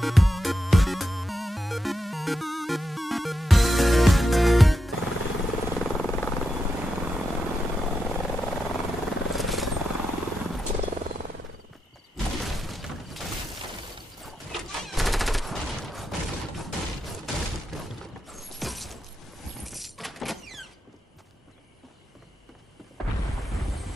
Bye.